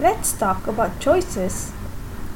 let's talk about choices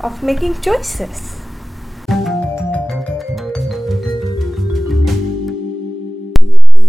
of making choices.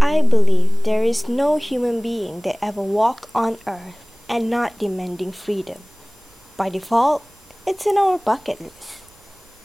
I believe there is no human being that ever walked on earth and not demanding freedom. By default, it's in our bucket list.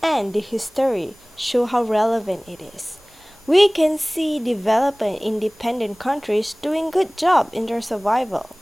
And the history show how relevant it is. We can see developing independent countries doing good job in their survival.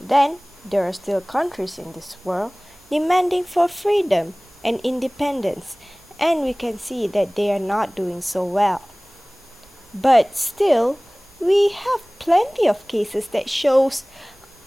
Then there are still countries in this world demanding for freedom and independence and we can see that they are not doing so well. But still, we have plenty of cases that shows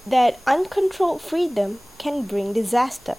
that uncontrolled freedom can bring disaster.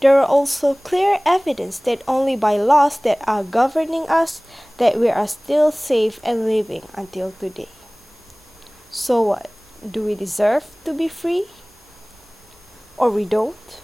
There are also clear evidence that only by laws that are governing us that we are still safe and living until today. So what? Do we deserve to be free? Or we don't?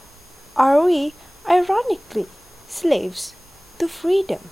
Are we, ironically, slaves to freedom?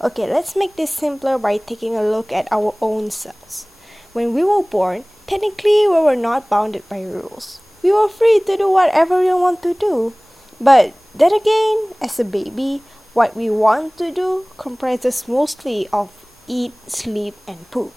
Okay, let's make this simpler by taking a look at our own selves. When we were born, technically we were not bounded by rules. We were free to do whatever we want to do. But then again, as a baby, what we want to do comprises mostly of eat, sleep, and poop.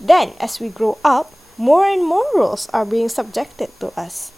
Then, as we grow up, more and more rules are being subjected to us.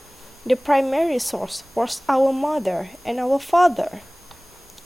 The primary source was our mother and our father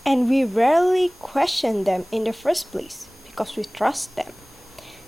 and we rarely question them in the first place because we trust them.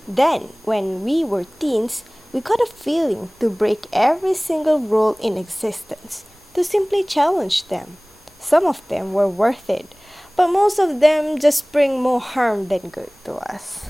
Then, when we were teens, we got a feeling to break every single rule in existence, to simply challenge them. Some of them were worth it, but most of them just bring more harm than good to us.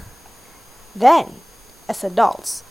Then, as adults,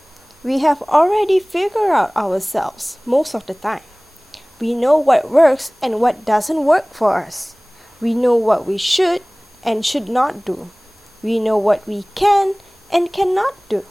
we have already figured out ourselves most of the time. We know what works and what doesn't work for us. We know what we should and should not do. We know what we can and cannot do.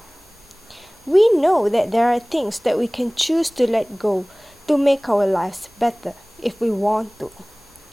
We know that there are things that we can choose to let go to make our lives better if we want to.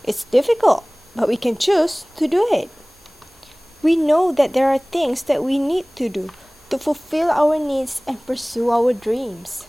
It's difficult, but we can choose to do it. We know that there are things that we need to do to fulfill our needs and pursue our dreams.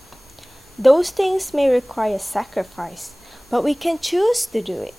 Those things may require sacrifice, but we can choose to do it.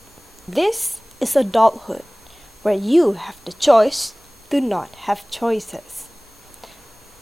This is adulthood, where you have the choice to not have choices.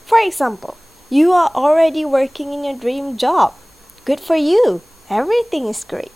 For example, you are already working in your dream job. Good for you, everything is great.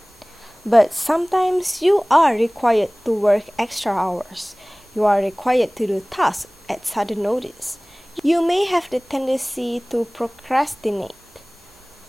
But sometimes you are required to work extra hours. You are required to do tasks at sudden notice. You may have the tendency to procrastinate.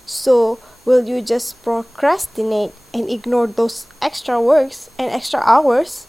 So, Will you just procrastinate and ignore those extra works and extra hours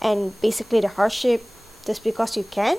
and basically the hardship just because you can?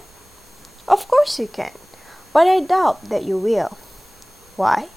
Of course you can, but I doubt that you will. Why?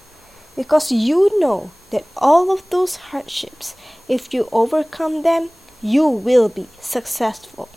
Because you know that all of those hardships, if you overcome them, you will be successful.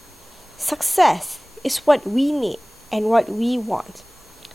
Success is what we need and what we want.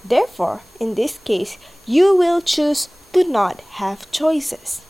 Therefore, in this case, you will choose to not have choices.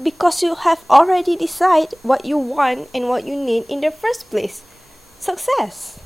Because you have already decided what you want and what you need in the first place success.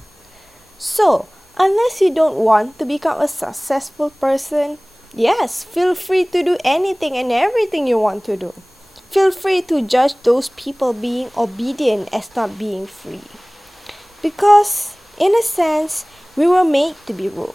So, unless you don't want to become a successful person, yes, feel free to do anything and everything you want to do. Feel free to judge those people being obedient as not being free. Because, in a sense, we were made to be ruled.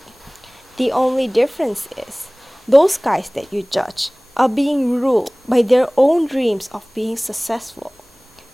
The only difference is those guys that you judge are being ruled by their own dreams of being successful.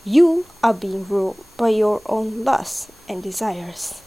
You are being ruled by your own lusts and desires.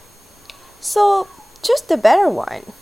So, choose the better one.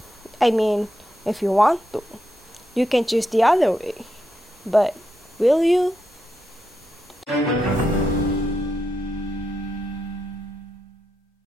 I mean, if you want to, you can choose the other way. But will you?